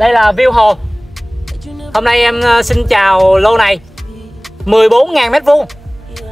Đây là view hồ. Hôm nay em ờ, xin chào lô này. 14.000 mét vuông.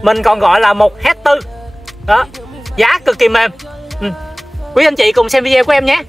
Mình còn gọi là một hecta Đó, Giá cực kỳ mềm. Ừ. Quý anh chị cùng xem video của em nhé.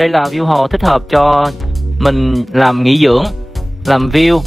Đây là view hồ thích hợp cho mình làm nghỉ dưỡng, làm view,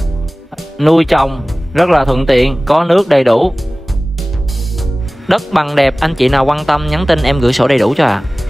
nuôi trồng rất là thuận tiện, có nước đầy đủ. Đất bằng đẹp, anh chị nào quan tâm nhắn tin em gửi sổ đầy đủ cho ạ. À.